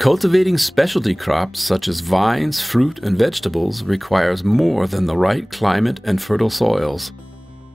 Cultivating specialty crops such as vines, fruit, and vegetables requires more than the right climate and fertile soils.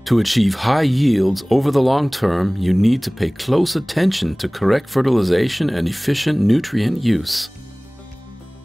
To achieve high yields over the long term, you need to pay close attention to correct fertilization and efficient nutrient use.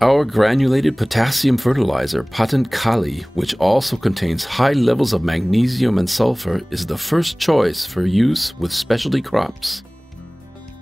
Our granulated potassium fertilizer, Patentkali, which also contains high levels of magnesium and sulfur, is the first choice for use with specialty crops.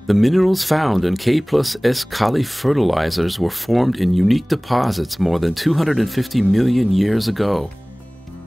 The minerals found in K plus S Kali fertilizers were formed in unique deposits more than 250 million years ago.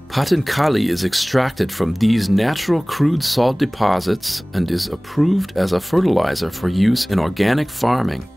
Patentkali is extracted from these natural crude salt deposits and is approved as a fertilizer for use in organic farming.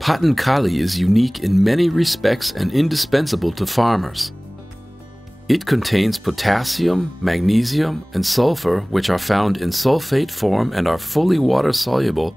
Patentkali is unique in many respects and indispensable to farmers. It contains potassium, magnesium, and sulfur which are found in sulfate form and are fully water soluble.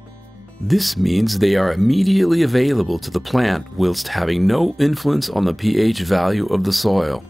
This means they are immediately available to the plant whilst having no influence on the pH value of the soil.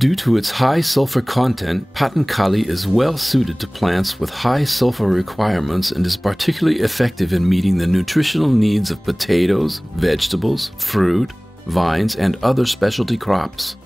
Due to its high sulfur content, Patentkali is well suited to plants with high sulfur requirements and is particularly effective in meeting the nutritional needs of potatoes, vegetables, fruit, vines, and other specialty crops.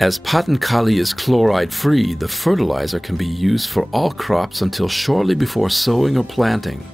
As Patentkali is chloride free, the fertilizer can be used for all crops until shortly before sowing or planting.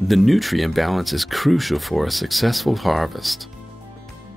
The nutrient balance is crucial for a successful harvest.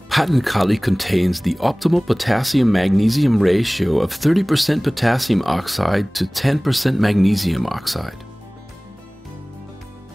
Patentkali contains the optimal potassium-magnesium ratio of 30% potassium oxide to 10% magnesium oxide.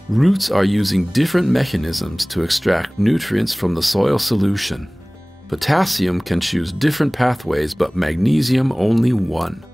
Roots are using different mechanisms to extract nutrients from the soil solution. Potassium can choose different pathways, but magnesium only one.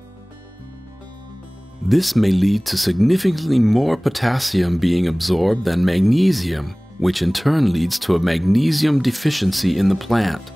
This may lead to significantly more potassium being absorbed than magnesium, which in turn leads to a magnesium deficiency in the plant.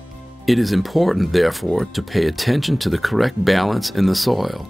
It is important, therefore, to pay attention to the correct balance in the soil.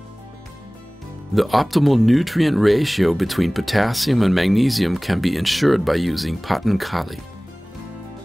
The optimal nutrient ratio between potassium and magnesium can be ensured by using Patentkali.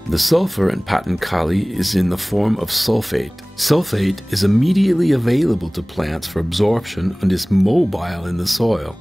The sulfur in Patentkali is in the form of sulfate. Sulfate is immediately available to plants for absorption and is mobile in the soil.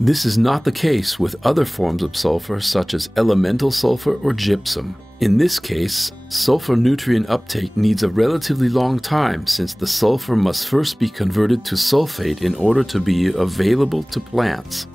This is not the case with other forms of sulfur such as elemental sulfur or gypsum. In this case, sulfur nutrient uptake needs a relatively long time since the sulfur must first be converted to sulfate in order to be available to plants.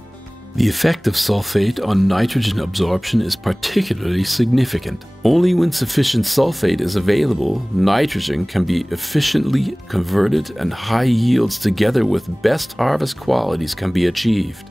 The effect of sulfate on nitrogen absorption is particularly significant. Only when sufficient sulfate is available, nitrogen can be efficiently converted and high yields together with best harvest qualities can be achieved.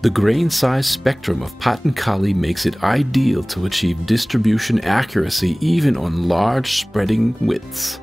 The grain size spectrum of Patentkali makes it ideal to achieve distribution accuracy even on large spreading widths.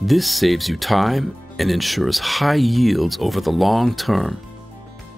This saves you time and ensures high yields over the long term.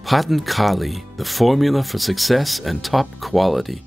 Patentkali, the formula for success and top quality.